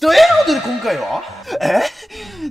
ということで今回は？え？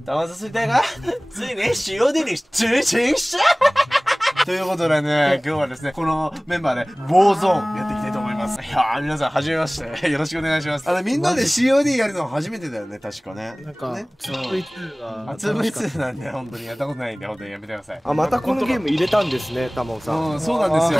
玉田水隊が？ついに COD に通信したということでね、今日はですね、このメンバーで、ボーゾーンやっていきたいます。いやー、皆さん、はじめまして。よろしくお願いします。あの、みんなで COD やるのは初めてだよね、確かね。なんかね、2V2 があ、2V2 なんで、本当にやったことないんで、本当にやめてください。あまたこのゲーム入れたんですねタモさんうん、そうなんで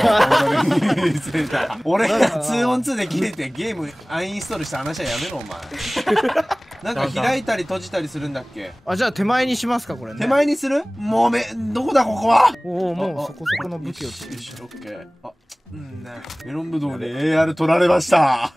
すよ。俺が 2on2 で切れてゲームアンインストールした話はやめろ、お前。なんか開いたり閉じたりするんだっけ？あじゃあ手前にしますかこれね。手前にする？もうめ、どこだ、ここは？おおもあうそこそこの武器をよしよしオッケー。あうんね。メロンブドウで AR 取られました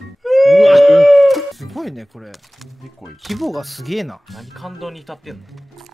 すごいねこれ。規模がすげえな。何感動に至ってんの？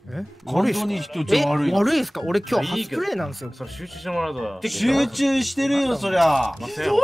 え？本当に人じえゃ悪い。悪いですか？俺今日初プレイなんですよ。それ集中してもらうと。集中してるよそりゃ。まあひどいな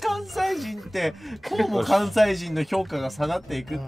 関西人って。こうも関西人の評価が下がっていく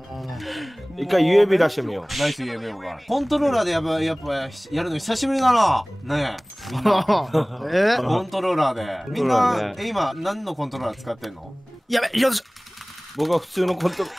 一回 UAB 出してみよナイス UAB もがコントローラーでやっぱやっぱやるの久しぶりだな。ねえ。みんなえ？コントローラーで。みんな今何のコントローラー使ってんの？やべよし。う僕は普通のコントロ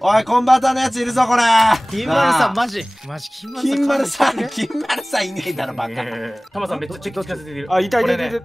おいコンバーターのやついるぞこれ。金丸さんマジ。マジ金丸さん金金丸さんいねえだろバカ。タマさんめっちゃチェック聞かせてる。あ痛い痛い痛い痛い。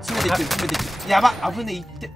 詰めていってる詰めていってる。やば危ねえいって。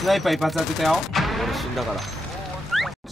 スナイパー一発当てたよ。俺死んだから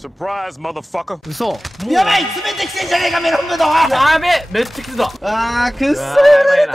Surprise, motherfucker. 嘘。やばい詰めてきてんじゃねえかメロンブドウ。やべえめっちゃきつだあーくっそやばいな。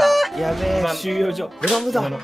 やべ今え収容所メロンブだ。今の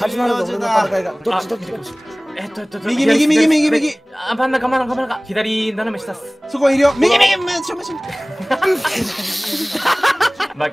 始まるぞ俺の戦いが。どっちどっちどっち？えっとえっとえっと右右右右右。あ真ん中真ん中真ん中。左斜め下っす。そこいるよ。右右めちょ 負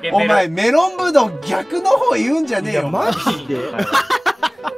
けてる。お前メロンブドウ逆の方言うんじゃねえよ。マジで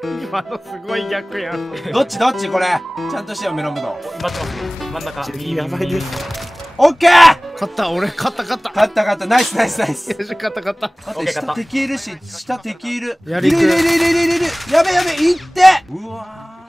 今のすごい逆やん。どっちどっちこれ？ちゃんとしてよメロンブドウ。待ってます真ん中。右やばいですオッケー！勝った俺勝った勝った。勝った勝った。ナイスナイスナイス。勝った勝った。待って下敵いるし下敵いるやりくいるいるいるいるいるいるやべやべいってうわ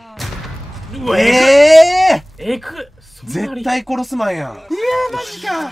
うわーええええく絶対殺すマンやん。いやマジか。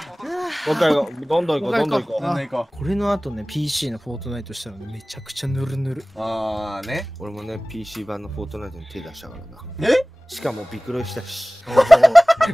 今回がどんどん行こうどんどん行こどんどん行ここれの後ね PC のフォートナイトしたらねめちゃくちゃぬるぬる。うあーね。う俺もね PC 版のフォートナイトに手出したからな。え？しかもビクロイしたし。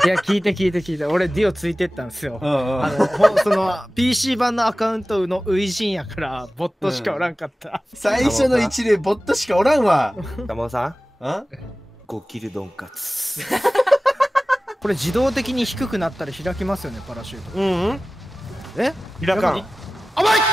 いや聞いて聞いて聞いて。俺ディオついてったんですよ。うんうん。あのほその PC 版のアカウントの初陣やからボットしかおらんかった、最初の一例ボットしかおらんわ。タモさん？あ5キルドンカツ これ自動的に低くなったら開きますよねパラシュート。うんうん。え？開かん。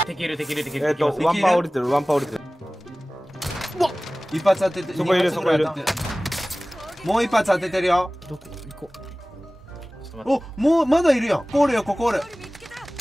敵い！る敵いる敵いる。えっと敵いワンパー降りてるワンパー降りてる。一発当ててそこいる二発ぐら当てて。もう一発当ててるよ。どこ？行こますちょっと待って。おもうまだいるやん。こおるよここおる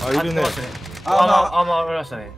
あいるね。あまあまあまあ。ありましたね。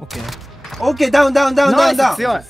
うオッケー。オッケーダウンダウンダウンダウンダウン。強い。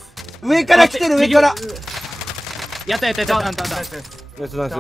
上から来てる上から。やったやったやった。やったやったナイスナイス。ナイスナイス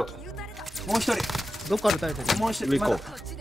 もう一人。どっから撃たれてる。もう一人。上行こう。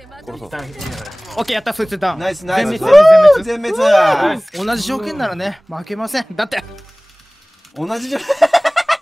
ま殺そう。オッケーやったそいつダウン。ナイスナイス。全滅全滅全滅。全滅。同じ条件ならね負けません。だって。同じ条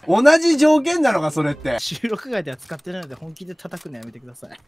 同じ条件なのかそれって。収録外では使ってないので本気で叩くのやめてください。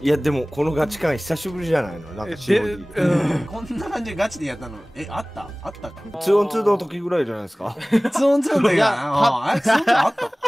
いやでもこのガチ感久しぶりじゃないの？なんか COD うん。こんな感じでガチでやったの？えあった？あったか2オン2の時ぐらいじゃないですか？ツオンツオンの時あった？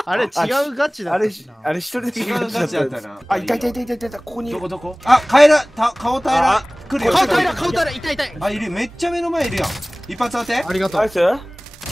あれ違うガチだあれったしな。あれ一人だけ違うガチだったなあいたいたいたいたい。たいたここにいる。どこどこ？あカエラた顔平。らあ来るよ。顔平ら顔平ら痛い痛い。あいる。めっちゃ目の前いるやん。一発当て。ありがとう。ナイス。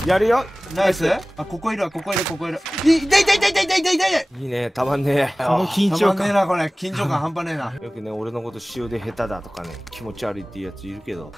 やるよ。ナイス。あここいるわ。ここいるここいる。い痛い痛い痛い痛い痛い。痛い痛いいいねたまんねこの緊張たまんねえ感なこれ。緊張感半端ねえな。えよくね俺のこと塩で下手だとかね気持ち悪いっていうやついるけど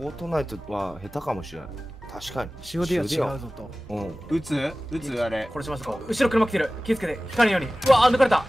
フォートナイトは下手かもしれない。確かに。塩では違うぞと。うん。撃つ？撃つ？あれ。殺しますか後ろ車来てる。気をつけて。引かれんように。うわあ抜かれた。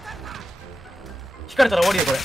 引かれたら終わりよこれ。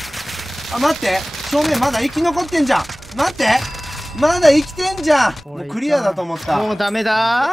あ待って。正面まだ生き残ってんじゃん。待って。まだ生きてんじゃん。もうクリアだと思った。もうダメだ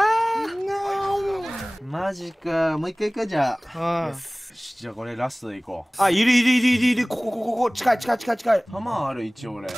マジか。もう一回行くかじゃあ。ーうんじゃあこれラストで行こあいるいるいるいるいる。ここここここ。近い近い近い近い。う弾ある一応俺。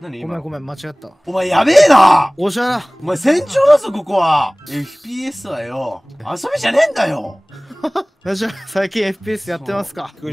何今？ごめんごめん間違った。お前やべえな！おしゃらお前船長だぞここは。FPS はよ。遊びじゃねえんだよ。最近 FPS やってますか？常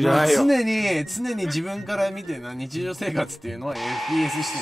に常に自分から見てな日常生活っていうのは FPS して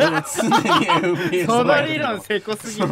んだ。常に FPS その理論成功すぎる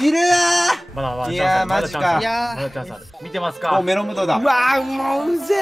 いるまだまだいやマジか。まだチャンスある。まだチャンスある。見てますか？おメロンブドウだ。うわーもううぜ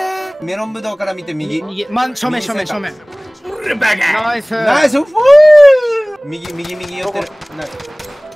メロンブドウから見て右。逃げまん正面正面正面。ナイス。ナイス。フォー。右右右寄ってる。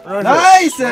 ナナイス。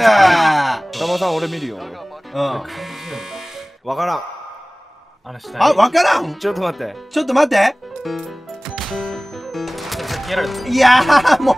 玉さん俺見るよ。うん。わからん。あの下あわからん。ちょっと待って。ちょっと待って。いやーもう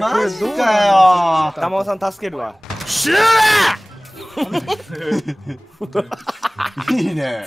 マジかよ。玉尾さん助けるわ。シュ いいね。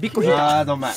ビッコ引いたあーどんまい。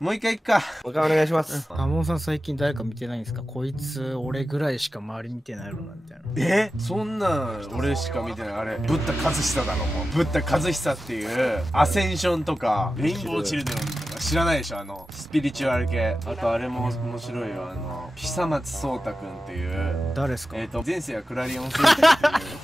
もう一回行くか。もう一回お願いします。タモンさん最近誰か見てないんですか？こいつ俺ぐらいしか周り見てないのなみたいな。え？そんなん俺しか見てない。あれブッダ和久だろもう。ブッダ和久っていうアセンションとかレインボーチルドレン。とか知らないでしょ？あのスピリチュアル系。あとあれも面白いよ。あの久松壮太くんっていう。誰ですか？えっ、と前世はクラリオン星人ってい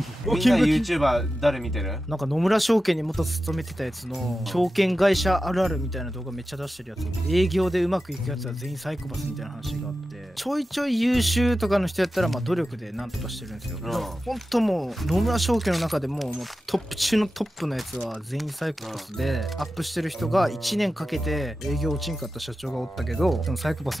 う みんな YouTuber 誰見てる？なんか野村証券に元勤めてたやつの証券会社あるあるみたいな動画めっちゃ出してるやつ。営業でうまくいくやつは全員サイコパスみたいな話があって。ちょいちょい優秀とかの人やったらまあ努力でなんとかしてるんですよ、うん。ほんともう野村証券の中でももうトップ中のトップのやつは全員サイコパスでアップしてる人が1年かけて営業落ちんかった社長がおったけどそのサイコパス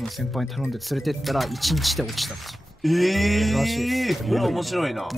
の先輩に頼んで連れてったら1日で落ちたってえらええ、面白いな、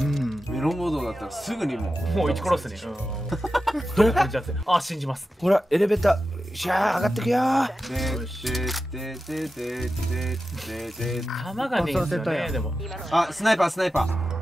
メロンボードだったらすぐにもう。もう撃ち殺すね、う、う？感じだっあ信じます。ほらエレベーターしゃー上がってくよー。で、で、で、で、で、で、で、で。でも。あスナイパースナイパー。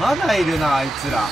まだいるなあいつら。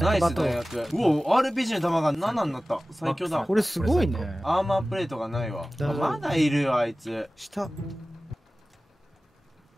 ナイスだやつうお RPG の弾が7になった。最強だ。これすごいね。アーマープレートがないわ。まだいるよあいつ。下。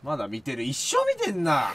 まだ見てる。一生見てんな。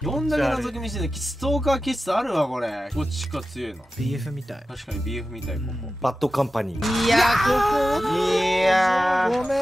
どんだけ覗き見してんのストーカー気質あるわこれ。こっちか強いな BF みたい。確かに BF みたいここ。バッドカンパニー。いやここいやー。ごめん。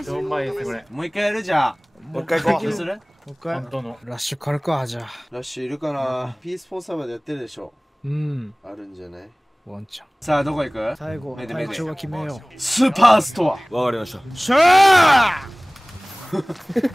4枚ですねこれ。もう一回やるじゃあ。もう一回行こどうする？もう一回。本当の。ラッシュ軽くはじゃあ。ラッシュいるかな。ピースフォーサーバーでやってるでしょ。うん。あるんじゃない？ワンちゃん。さあどこ行く？最後めでめで隊長が決めよスーパーストア。うわかりました。うしゃー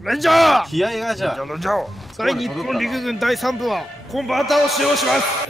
レンジャー気合がじゃあ。それ日本陸軍第3部はコンバーターを使用します。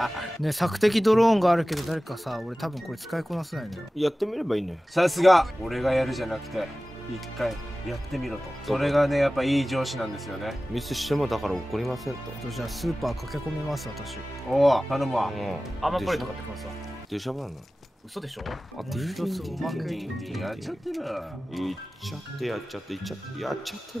ね索敵ドローンがあるけど誰かさ俺多分これ使いこなせないのよ。やってみればいいのよ。さすが。俺がやるじゃなくて一回やってみろと。それがねやっぱいい上司なんですよね。ミスしてもだから怒りませんと。とじゃあスーパー駆け込みます私。おお頼むわ。うん。アーマープレート買ってきますわでしょ？ばんの嘘でしょ？あ一つおまけティンティンやっちゃってるいっちゃってやっちゃっていっちゃってやっちゃってる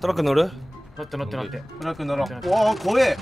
トラック乗る？乗って乗って乗って。トラック乗ろう。おお怖え。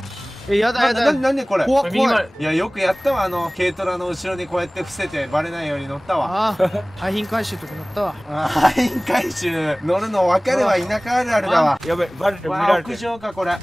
えやだななやだ。なんでこれ？怖っ怖い。いやよくやったわあの軽トラの後ろにこうやって伏せてバレないように乗ったわ。あー廃品回収とか乗ったわ。あー廃品回収乗るの分かるわ田舎あるあるだわ。やべバレて見わられてあ屋上かこれ。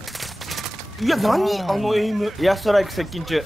いや何？あのエイム。エアストライク接近中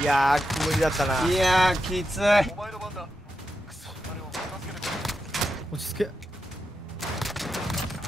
いやー無理だったな。いやーきつい。落ち着け。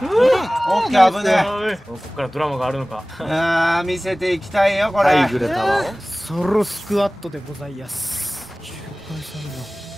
オッケー危ねあーここからドラマがあるのか。え あー見せていきたいよこれ、はいグレタワをソロスクワットでございます。さんの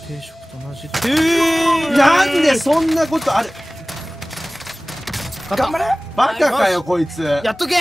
定食と同じ。えなんでそんなことある。頑張れ。バカかよこいつ。やっとけ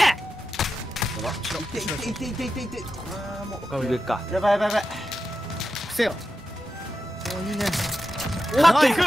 いていていていていて。いてあーも上かう。やばいやばいやばい。伏せよ。おいいね。勝っていく。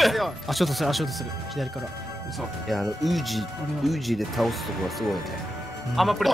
足音する足音する。左から。嘘。いやあのウージーウージーで倒すとこがすごいね。アーマープレい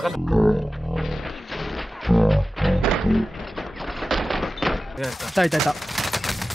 やいたいたいた。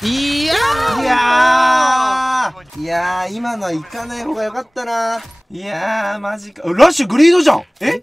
いやいやー！いやー今のは行かない方がよかったな。いやーマジか。ラッシュグリードじゃん。え？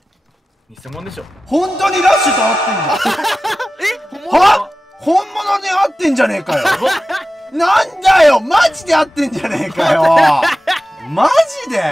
偽物でしょ。本当にラッシュと合ってんじゃん。えは？本物で合ってんじゃねえかよ。なんだよ！マジで合ってんじゃねえかよ。マジで？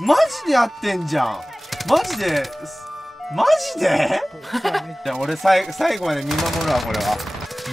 マジで合ってんじゃん。マジで？マジで？じゃあ俺さい最後まで見守るわこれは。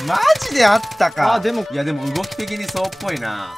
マジであったか。あでも。いやでも動き的にそうっぽいな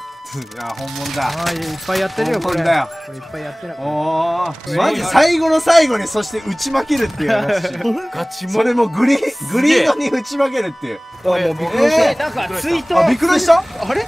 あ本物だ。あーいっぱいやってるよこれ本物だよ。これ。いっぱいやってる。おー。マジ最後の最後にそして打ち負けるっていう話。ガチモそれもグリーグリードに打ち負けるっていう。あもうびっくりしたえなんかツイーー、あびっくりした？あれ？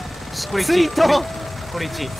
これツイートこれ1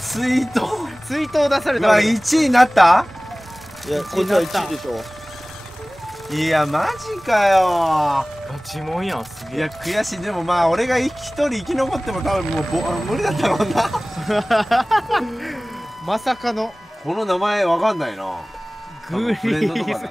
追悼。ツイートを出された。俺1位になった？いやこいつは1位でしょいやマジかよ。ガチモンやんすいやげえ悔しい。でもまあ俺が一人生き残っても多分もうぼ無理だったもんな。まさかの。この名前わかんないな。グリーズ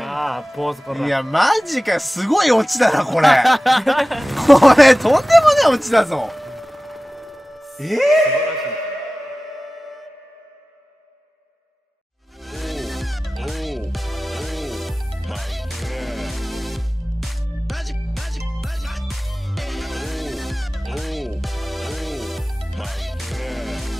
ああポーズこだいやマジかすごいオチだなこれ。これとんでもないオチだぞ。え素晴らしい